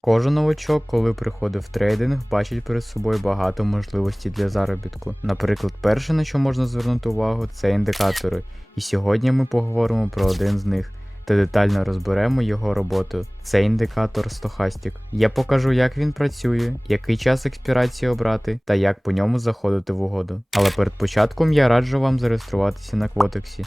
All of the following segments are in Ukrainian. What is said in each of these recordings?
Кожен новачок, коли приходить в трейдинг, бачить перед собою багато можливостей для заробітку. Наприклад, перше, на що можна звернути увагу, це індикатори. І сьогодні ми поговоримо про один з них та детально розберемо його роботу. Це індикатор Stochastic. Я покажу, як він працює, який час експірації обрати та як по ньому заходити в угоду. Але перед початком я раджу вам зареєструватися на Quotex,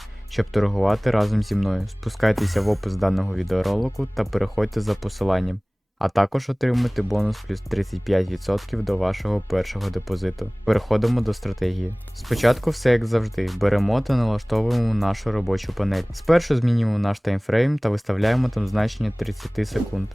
щоб торгувати разом зі мною. Спускайтеся в опис даного відеоролику та переходьте за посиланням. А також отримати бонус плюс 35% до вашого першого депозиту. Переходимо до стратегії. Спочатку все як завжди, беремо та налаштовуємо нашу робочу панель. Спершу змінюємо наш таймфрейм та виставляємо там значення 30 секунд.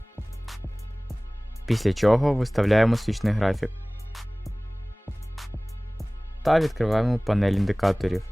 Після чого виставляємо свічний графік. Та відкриваємо панель індикаторів.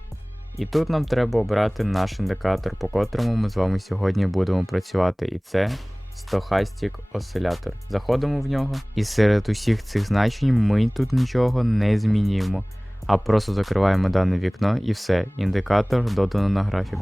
І тут нам треба обрати наш індикатор, по котрому ми з вами сьогодні будемо працювати, і це Stochastic Oscillator. Заходимо в нього, і серед усіх цих значень ми тут нічого не змінюємо, а просто закриваємо дане вікно і все, індикатор додано на графік.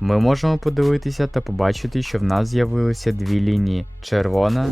Ми можемо подивитися та побачити, що в нас з'явилися дві лінії червона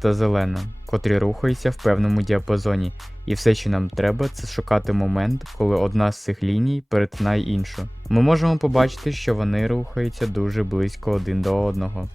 та зелена, котрі рухаються в певному діапазоні. І все, що нам треба, це шукати момент, коли одна з цих ліній перетинає іншу. Ми можемо побачити, що вони рухаються дуже близько один до одного.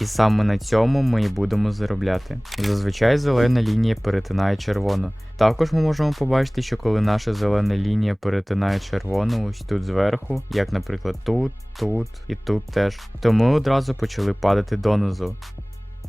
І саме на цьому ми і будемо заробляти. Зазвичай зелена лінія перетинає червону. Також ми можемо побачити, що коли наша зелена лінія перетинає червону ось тут зверху, як наприклад тут, тут і тут теж, то ми одразу почали падати донизу.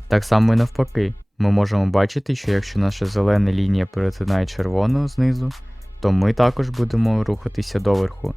Так само і навпаки, ми можемо бачити, що якщо наша зелена лінія перетинає червону знизу, то ми також будемо рухатися доверху.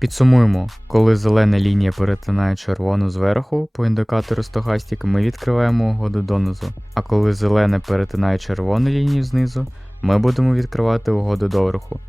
Підсумуємо, коли зелена лінія перетинає червону зверху по індикатору Stochastic, ми відкриваємо угоду донизу, а коли зелена перетинає червону лінію знизу, ми будемо відкривати угоду доверху.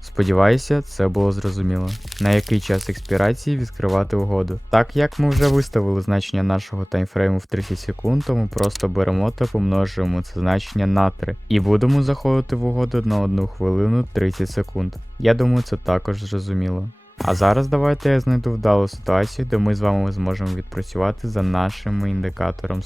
Сподіваюся, це було зрозуміло. На який час експірації відкривати угоду. Так як ми вже виставили значення нашого таймфрейму в 30 секунд, то ми просто беремо та помножуємо це значення на 3 і будемо заходити в угоду на 1 хвилину 30 секунд. Я думаю, це також зрозуміло. А зараз давайте я знайду вдалу ситуацію, де ми з вами зможемо відпрацювати за нашим індикатором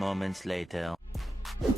moments later.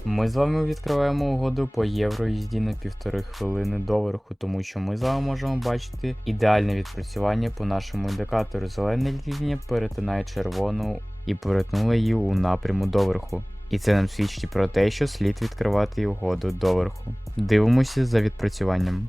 Ми з вами відкриваємо угоду по євро їзді на півтори хвилини доверху, тому що ми з вами можемо бачити ідеальне відпрацювання по нашому індикатору. Зелена лінія перетинає червону і перетнула її у напряму доверху. І це нам свідчить про те, що слід відкривати угоду доверху. Дивимося за відпрацюванням.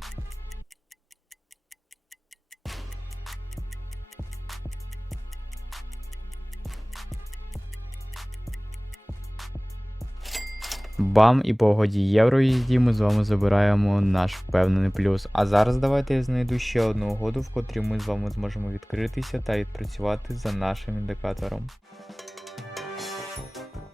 Бам, і по угоді євро їзді ми з вами забираємо наш впевнений плюс. А зараз давайте я знайду ще одну угоду, в котрій ми з вами зможемо відкритися та відпрацювати за нашим індикатором.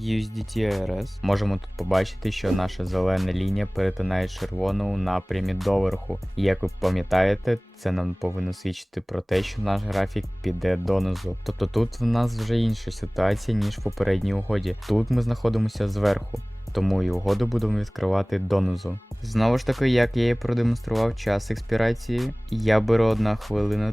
USDT ARS. Можемо тут побачити, що наша зелена лінія перетинає червону у напрямі доверху. І як ви пам'ятаєте, це нам повинно свідчити про те, що наш графік піде донизу. Тобто тут в нас вже інша ситуація, ніж в попередній угоді. Тут ми знаходимося зверху. Тому і угоду будемо відкривати донизу. Знову ж таки, як я і продемонстрував час експірації, я беру 1 хвилина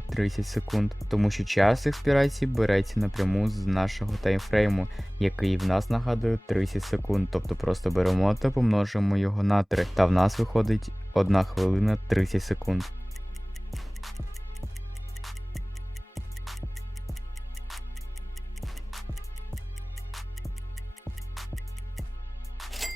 30 секунд, тому що час експірації береться напряму з нашого таймфрейму, який в нас нагадує 30 секунд. Тобто просто беремо та помножимо його на 3, та в нас виходить 1 хвилина 30 секунд.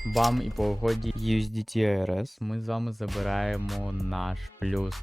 Бам і по угоді USDT ARS ми з вами забираємо наш плюс.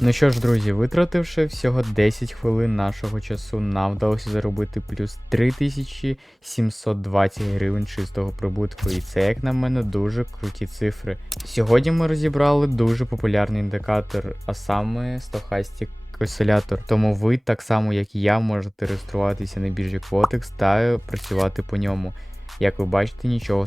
Ну що ж, друзі, витративши всього 10 хвилин нашого часу, нам вдалося заробити плюс 3720 гривень чистого прибутку. І це, як на мене, дуже круті цифри. Сьогодні ми розібрали дуже популярний індикатор, а саме Stochastic Oscillator. Тому ви, так само як і я, можете реєструватися на біржі Quotex та працювати по ньому. Як ви бачите, нічого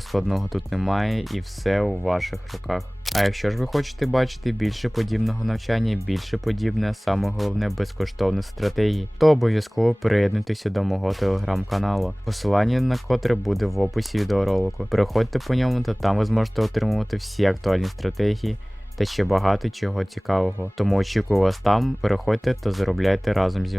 складного тут немає і все у ваших руках. А якщо ж ви хочете бачити більше подібного навчання, більше подібне, а саме головне безкоштовних стратегій, то обов'язково приєднуйтеся до мого телеграм-каналу, посилання на котре буде в описі відеоролику. Переходьте по ньому та там ви зможете отримувати всі актуальні стратегії та ще багато чого цікавого. Тому очікую вас там, переходьте та заробляйте разом зі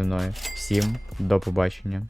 мною. Всім до побачення.